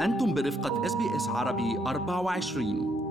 أنتم برفقة SBS عربي 24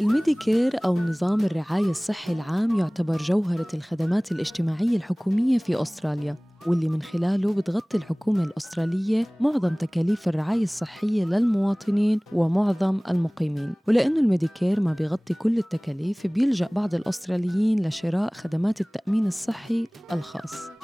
ال Medicare أو نظام الرعاية الصحي العام يعتبر جوهرة الخدمات الاجتماعية الحكومية في أستراليا واللي من خلاله بتغطي الحكومة الأسترالية معظم تكاليف الرعاية الصحية للمواطنين ومعظم المقيمين. ولأنه ال Medicare ما بيغطي كل التكاليف بيلجأ بعض الأستراليين لشراء خدمات التأمين الصحي الخاص.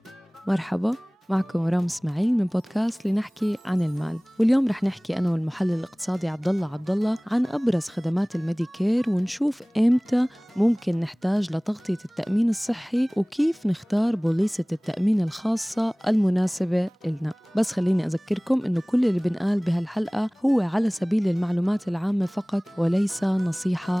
مرحبا معكم رام إسماعيل من بودكاست لنحكي عن المال. واليوم رح نحكي أنا والمحلل الاقتصادي عبد الله عبد الله عن أبرز خدمات الميديكير ونشوف إمتى ممكن نحتاج لتغطية التأمين الصحي وكيف نختار بوليصة التأمين الخاصة المناسبة لنا بس خليني أذكركم إنه كل اللي بنقال بهالحلقة هو على سبيل المعلومات العامة فقط وليس نصيحة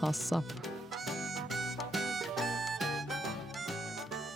خاصة.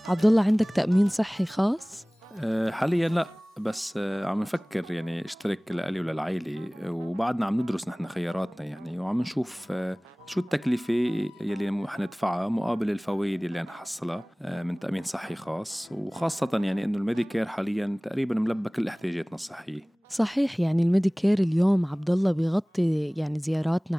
عبد الله عندك تأمين صحي خاص؟ أه، حاليا لا بس أه، عم نفكر يعني اشترك لألي وللعائلة وبعدنا عم ندرس نحن خياراتنا يعني وعم نشوف أه، شو التكلفة يلي حندفعها مقابل الفوائد يلي نحصلها من تأمين صحي خاص وخاصة يعني إنه ال Medicare حاليا تقريبا ملبى كل احتياجاتنا الصحية. صحيح يعني ال Medicare اليوم عبد الله بيغطي يعني زياراتنا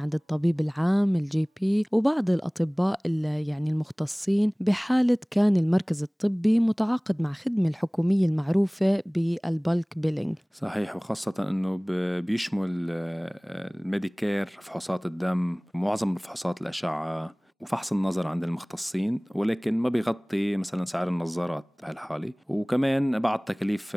عند الطبيب العام ال GP وبعض الأطباء يعني المختصين بحالة كان المركز الطبي متعاقد مع خدمة الحكومية المعروفة بال bulk billing. صحيح وخاصة إنه بيشمل ال Medicare فحوصات الدم معظم فحوصات الأشعة وفحص النظر عند المختصين ولكن ما بيغطي مثلا سعر النظارات بهالحالة. وكمان بعض تكاليف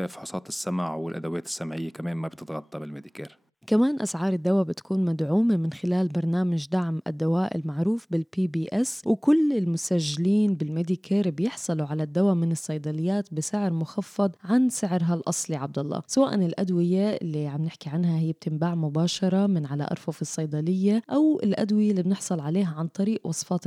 فحوصات السمع والأدوات السمعية كمان ما بتتغطى بال Medicare. كمان أسعار الدواء بتكون مدعومة من خلال برنامج دعم الدواء المعروف بال PBS وكل المسجلين بال Medicare بيحصلوا على الدواء من الصيدليات بسعر مخفض عن سعرها الأصلي عبد الله. سواء الأدوية اللي عم نحكي عنها هي بتنباع مباشرة من على أرفف الصيدلية أو الأدوية اللي بنحصل عليها عن طريق وصفات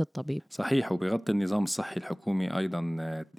الطبيب. صحيح وبيغطي النظام الصحي الحكومي أيضا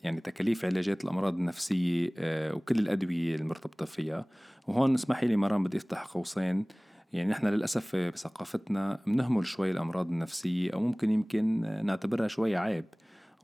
يعني تكاليف علاجات الأمراض النفسية آه، وكل الأدوية المرتبطة فيها. وهون اسمحي لي مرام بدي افتح قوسين. يعني نحن للأسف بثقافتنا بنهمل شوي الأمراض النفسية أو ممكن يمكن نعتبرها شوي عيب.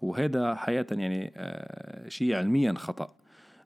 وهذا حقيقة يعني آه، شيء علميا خطأ.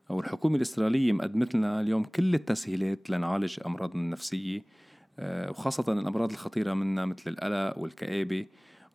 والحكومة الإسرائيلية مقدمت لنا اليوم كل التسهيلات لنعالج الأمراض النفسية آه، وخاصة الأمراض الخطيرة منها مثل القلق والكآبة.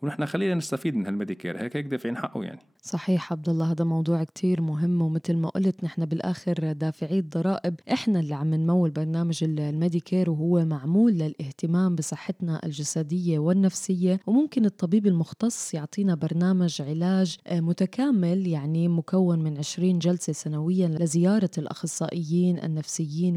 ونحن خلينا نستفيد من هالميديكير هيك هيك دافعين حقه يعني. صحيح عبد الله هذا موضوع كتير مهم ومثل ما قلت نحن بالآخر دافعي الضرائب. إحنا اللي عم نمول برنامج الميديكير وهو معمول للاهتمام بصحتنا الجسدية والنفسية وممكن الطبيب المختص يعطينا برنامج علاج متكامل يعني مكون من 20 جلسة سنويا لزيارة الأخصائيين النفسيين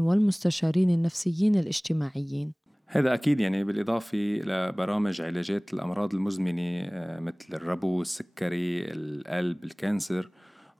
والمستشارين النفسيين الاجتماعيين. هذا أكيد يعني بالإضافة لبرامج علاجات الأمراض المزمنة آه، مثل الربو السكري القلب ال cancer.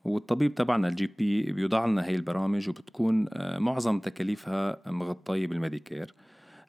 والطبيب تبعنا ال GP بيوضع لنا هي البرامج وبتكون آه، معظم تكاليفها مغطية بال Medicare.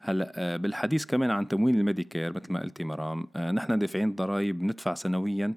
هلأ آه، بالحديث كمان عن تمويل ال Medicare مثل ما قلتي مرام نحن دافعين ضرائب ندفع سنويا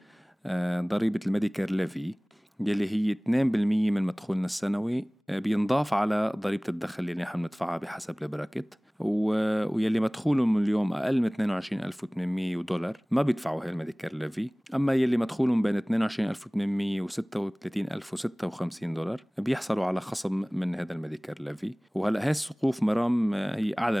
ضريبة ال Medicare levy يلي هي 2% من مدخولنا السنوي بينضاف على ضريبة الدخل اللي نحن بندفعها بحسب ال bracket. ويلي مدخولهم اليوم أقل من 22800 دولار. ما بيدفعوا هي ال Medicare levy. أما يلي مدخولهم بين 22800 و 36056 دولار بيحصلوا على خصم من هذا ال Medicare levy. وهلأ هي السقوف مرام هي أعلى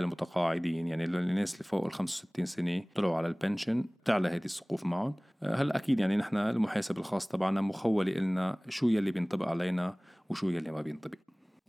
للمتقاعدين. يعني الناس اللي فوق ال 65 سنة طلعوا على ال pension بتعلى هذه السقوف معهم. هلأ أكيد يعني نحن المحاسب الخاص تبعنا مخول لنا شو يلي بينطبق علينا وشو يلي ما بينطبق.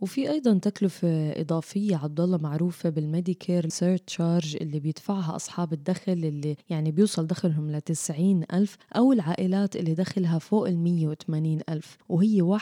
وفي أيضا تكلفة إضافية عبد الله معروفة بال Medicare surcharge اللي بيدفعها أصحاب الدخل اللي يعني بيوصل دخلهم ل ألف أو العائلات اللي دخلها فوق ال 180 ألف وهي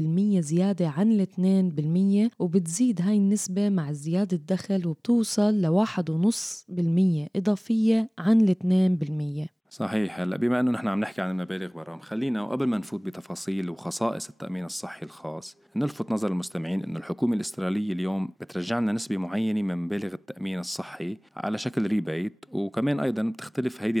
1% زيادة عن ال 2% وبتزيد هاي النسبة مع زيادة الدخل وبتوصل ل 1.5% إضافية عن ال 2% صحيح. هلا بما انه نحن عم نحكي عن المبالغ برام خلينا وقبل ما نفوت بتفاصيل وخصائص التأمين الصحي الخاص نلفت نظر المستمعين إنه الحكومة الاستراليه اليوم بترجع لنا نسبة معينة من مبالغ التأمين الصحي على شكل ريبيت وكمان أيضا بتختلف هيدي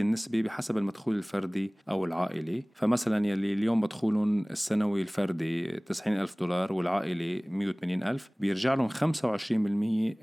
النسبة بحسب المدخول الفردي أو العائلي. فمثلا يلي اليوم مدخولهم السنوي الفردي 90 ألف دولار والعائلي 180 ألف بيرجع لهم 25%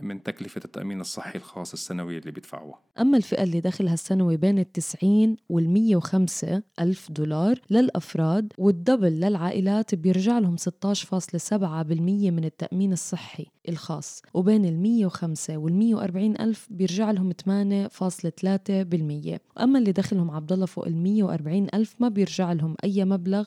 من تكلفة التأمين الصحي الخاص السنوي اللي بيدفعوها. أما الفئة اللي دخلها السنوي بين ال 90 وال 105 ألف دولار للأفراد والدبل للعائلات بيرجع لهم 16.7% من التأمين الصحي الخاص. وبين ال 105 وال 140 ألف بيرجع لهم 8.3% وأما اللي دخلهم عبد الله فوق ال 140 ألف ما بيرجع لهم أي مبلغ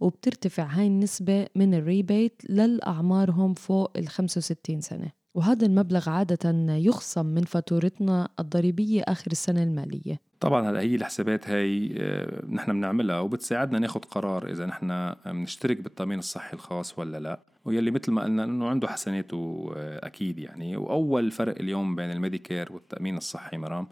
وبترتفع هاي النسبة من الريبيت للأعمارهم فوق ال 65 سنة. وهذا المبلغ عادة يخصم من فاتورتنا الضريبية آخر السنة المالية. طبعا هلا هي الحسابات هاي آه، نحن بنعملها وبتساعدنا ناخد قرار إذا نحن بنشترك بالتأمين الصحي الخاص ولا لا. ويلي مثل ما قلنا إنه عنده حسناته آه، أكيد يعني. وأول فرق اليوم بين ال Medicare والتأمين الصحي مرام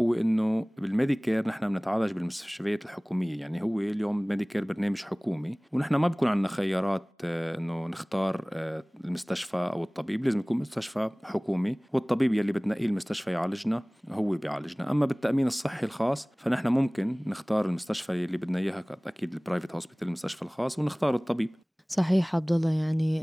هو إنه بال Medicare نحن بنتعالج بالمستشفيات الحكومية. يعني هو اليوم ال Medicare برنامج حكومي ونحن ما بكون عندنا خيارات آه، إنه نختار آه، المستشفى أو الطبيب. لازم يكون مستشفى حكومي والطبيب يلي بتنقيه المستشفى يعالجنا هو بيعالجنا. أما بالتأمين الصحي الخاص فنحن ممكن نختار المستشفى اللي بدنا إياها أكيد ال private hospital المستشفى الخاص ونختار الطبيب. صحيح عبد الله يعني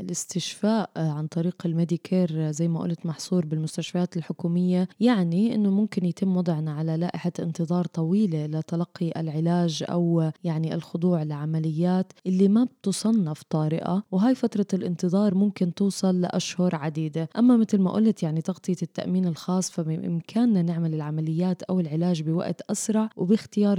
الاستشفاء آه، عن طريق ال Medicare آه، زي ما قلت محصور بالمستشفيات الحكومية يعني إنه ممكن يتم وضعنا على لائحة انتظار طويلة لتلقي العلاج أو يعني الخضوع لعمليات اللي ما بتصنف طارئة وهاي فترة الانتظار ممكن توصل لأشهر عديدة. أما مثل ما قلت يعني تغطية التأمين الخاص فبإمكاننا نعمل العمليات أو العلاج بوقت أسرع وباختيار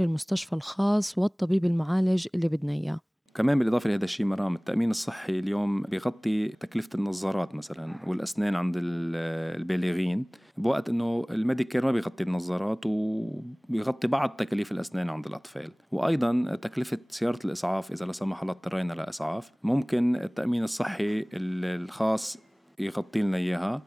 المستشفى الخاص والطبيب المعالج اللي بدنا إياه. كمان بالإضافة لهذا الشيء مرام التأمين الصحي اليوم بيغطي تكلفة النظارات مثلا والأسنان عند البالغين بوقت إنه ال Medicare ما بيغطي النظارات وبيغطي بعض تكاليف الأسنان عند الأطفال. وأيضا تكلفة سيارة الإسعاف إذا لا سمح الله اضطرينا لإسعاف ممكن التأمين الصحي الخاص يغطي لنا إياها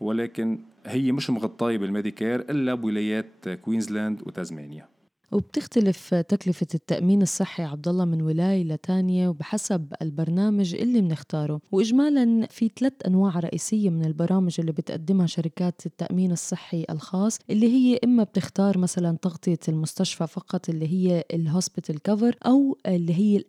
ولكن هي مش مغطاية بال Medicare إلا بولايات كوينزلاند وتازمانيا وبتختلف تكلفة التأمين الصحي عبد الله من ولاية لتانية وبحسب البرنامج اللي بنختاره وإجمالا في ثلاث أنواع رئيسية من البرامج اللي بتقدمها شركات التأمين الصحي الخاص اللي هي إما بتختار مثلا تغطية المستشفى فقط اللي هي ال hospital cover أو اللي هي ال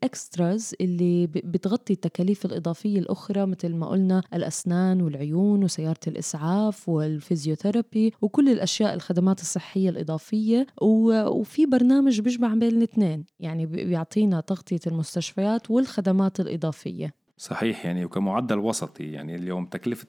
extras اللي بتغطي التكاليف الإضافية الأخرى مثل ما قلنا الأسنان والعيون وسيارة الإسعاف وال physiotherapy وكل الأشياء الخدمات الصحية الإضافية. وفي برنامج بيجمع بين الاثنين يعني بيعطينا تغطية المستشفيات والخدمات الإضافية. صحيح يعني وكمعدل وسطي يعني اليوم تكلفة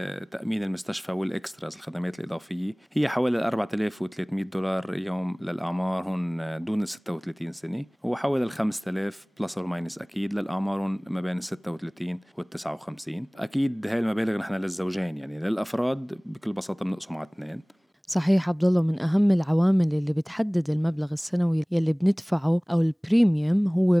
تأمين المستشفى وال extras الخدمات الإضافية هي حوالي 4300 دولار يوم للأعمار هون دون ال 36 سنة وحوالي ال 5000 plus or minus أكيد للأعمار ما بين ال 36 وال 59 أكيد هاي المبالغ نحن للزوجين يعني للأفراد بكل بساطة بنقسم على اثنين. صحيح عبد الله من أهم العوامل اللي بتحدد المبلغ السنوي يلي بندفعه أو ال premium هو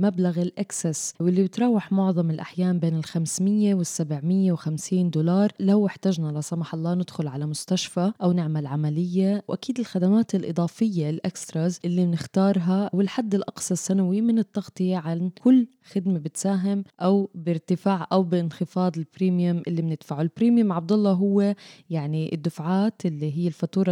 مبلغ ال excess واللي بتراوح معظم الأحيان بين ال 500 وال 750 دولار لو احتجنا لا سمح الله ندخل على مستشفى أو نعمل عملية وأكيد الخدمات الإضافية ال extras اللي بنختارها والحد الأقصى السنوي من التغطية عن كل خدمة بتساهم أو بارتفاع أو بانخفاض ال premium اللي بندفعه. ال premium عبد الله هو يعني الدفعات اللي هي الفاتورة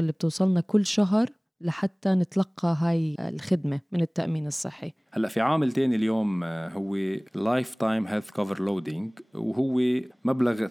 اللي بتوصلنا كل شهر لحتى نتلقى هاي الخدمة من التأمين الصحي. هلأ في عامل تاني اليوم آه، هو lifetime health cover loading وهو مبلغ 2%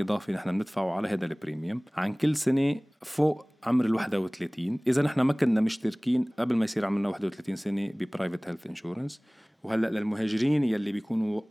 إضافي نحن بندفعه على هذا ال premium عن كل سنة فوق عمر ال 31 إذا نحن ما كنا مشتركين قبل ما يصير عمرنا 31 سنة ب private health insurance وهلأ للمهاجرين يلي بيكونوا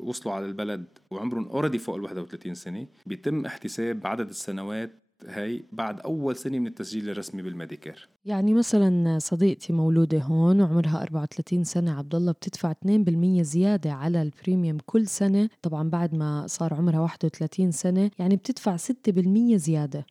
وصلوا على البلد وعمرهم already فوق ال 31 سنة بيتم احتساب عدد السنوات هي بعد أول سنة من التسجيل الرسمي بال Medicare. يعني مثلا صديقتي مولودة هون وعمرها 34 سنة عبد الله بتدفع 2% زيادة على ال premium كل سنة. طبعا بعد ما صار عمرها 31 سنة يعني بتدفع 6% زيادة.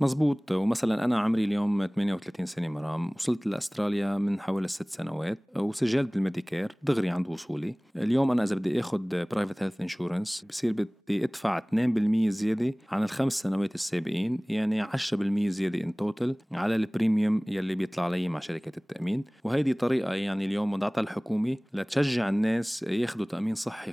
مزبوط ومثلا أنا عمري اليوم 38 سنة مرام. وصلت لأستراليا من حوالي ست سنوات. وسجلت بال Medicare دغري عند وصولي. اليوم أنا إذا بدي أخذ private health insurance بصير بدي أدفع 2% زيادة عن الخمس سنوات السابقين يعني 10% زيادة in total على ال premium يلي بيطلع لي مع شركة التأمين. وهيدي طريقة يعني اليوم وضعتها الحكومة لتشجع الناس ياخذوا تأمين صحي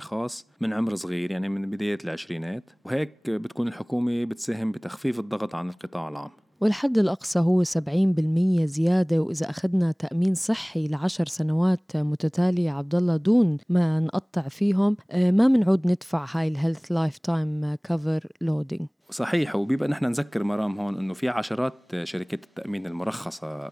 خاص من عمر صغير يعني من بداية العشرينات. وهيك بتكون الحكومة بتساهم بتخفيف الضغط عن القطاع القطاع العام. والحد الأقصى هو 70% زيادة وإذا أخذنا تأمين صحي لعشر سنوات متتالية عبد الله دون ما نقطع فيهم آه، ما بنعود ندفع هاي ال health lifetime cover loading صحيح وبيبقى نحن نذكر مرام هون إنه في عشرات شركات التأمين المرخصة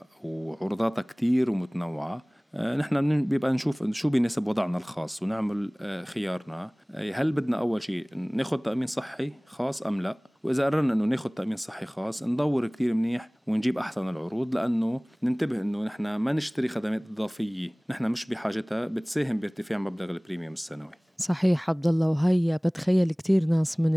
وعروضاتها كتير ومتنوعة. نحن بيبقى نشوف شو بيناسب وضعنا الخاص ونعمل آه، خيارنا. هل بدنا أول شيء ناخذ تأمين صحي خاص أم لا؟ وإذا قررنا إنه ناخذ تأمين صحي خاص ندور كتير منيح ونجيب أحسن العروض لأنه ننتبه إنه نحن ما نشتري خدمات إضافية. نحن مش بحاجتها بتساهم بارتفاع مبلغ البريميوم السنوي. صحيح عبد الله وهي بتخيل كثير ناس من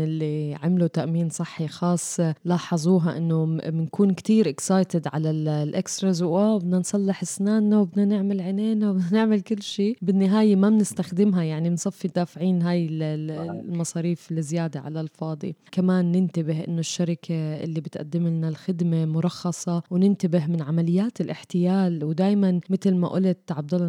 اللي عملوا تأمين صحي خاص لاحظوها إنه بنكون كثير excited على ال extras وآه بدنا نصلح أسناننا وبدنا نعمل عينينا وبدنا نعمل كل شيء. بالنهاية ما بنستخدمها يعني بنصفى دافعين هاي المصاريف الزيادة على الفاضي. كمان ننتبه إنه الشركة اللي بتقدم لنا الخدمة مرخصة وننتبه من عمليات الاحتيال. ودائما مثل ما قلت عبد الله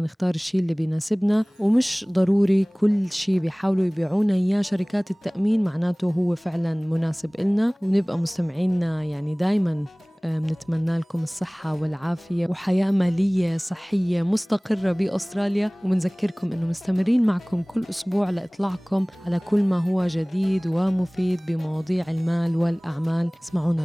نختار الشيء اللي بيناسبنا ومش ضروري كل شيء بيحاولوا يبيعونا إياه. شركات التأمين معناته هو فعلا مناسب إلنا ونبقى مستمعينا يعني دائما بنتمنى لكم الصحة والعافية وحياة مالية صحية مستقرة بأستراليا. وبنذكركم أنه مستمرين معكم كل أسبوع لإطلاعكم على كل ما هو جديد ومفيد بمواضيع المال والأعمال. اسمعونا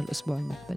الأسبوع المقبل.